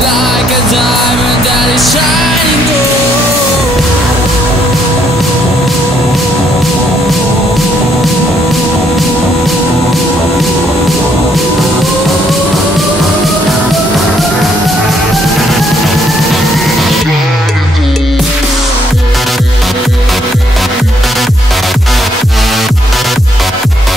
life.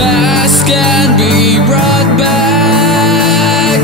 Past can be brought back.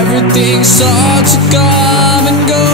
Everything's hard to come and go.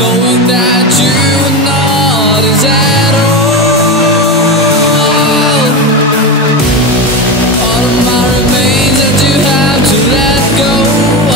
Knowing that you are not is at all. All of my remains that you have to let go.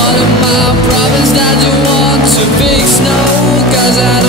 All of my problems that you want to fix, no. That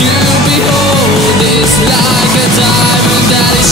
you behold is like a diamond that is